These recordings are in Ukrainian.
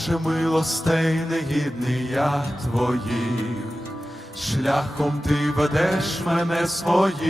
Боже милостей, негідний я твоїх, шляхом ти ведеш мене своїм,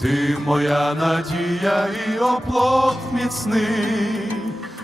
ти моя надія і оплот міцний,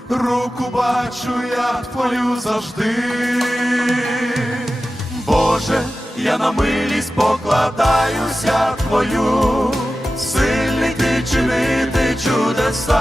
руку бачу я твою завжди. Боже, я на милість покладаюся твою, сильний ти чинити чудеса.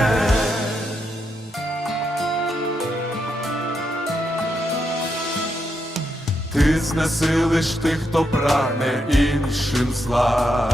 Ти знесилиш тих, хто прагне іншим зла,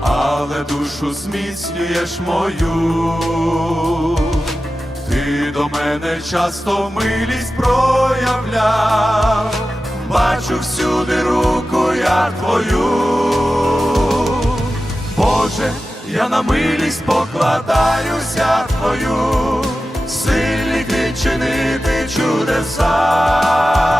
але душу зміцнюєш мою. Ти до мене часто милість проявляв, бачу всюди руку я твою. Боже, я на милість покладаюся твою, сильний ти чинити чудеса.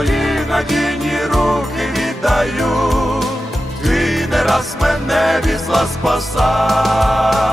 Твої надійні руки віддаю, ти не раз мене від зла спасав,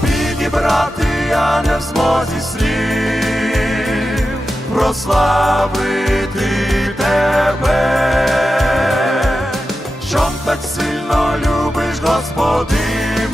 підібрати я не в змозі слів, прославити тебе, чом так сильно любиш, Господи,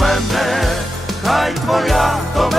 мене, хай твоя до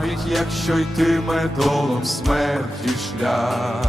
Навіть якщо йтиме долом смерті шлях,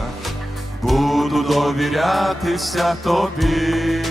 буду довірятися тобі,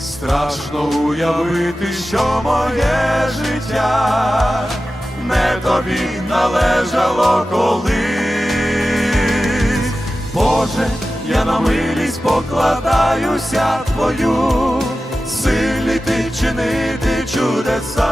страшно уявити, що моє життя не тобі належало колись. Боже, я на милість покладаюся твою, сильний ти чинити чудеса.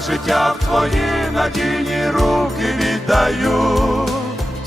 Життя в твої надійні руки віддаю,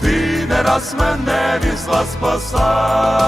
ти не раз мене від зла спасав,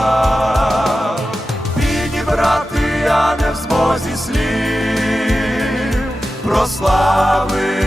підібрати я не в змозі слів, прославити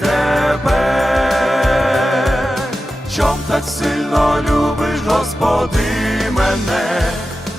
тебе, чом так сильно любиш, Господи, мене,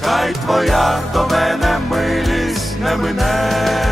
хай твоя до мене милість не мине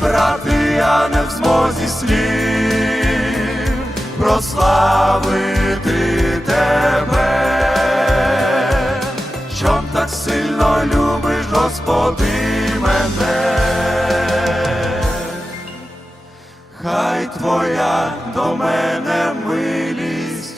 підібрати я не в змозі слів, прославити тебе, чом так сильно любиш, Господи, мене, хай твоя до мене милість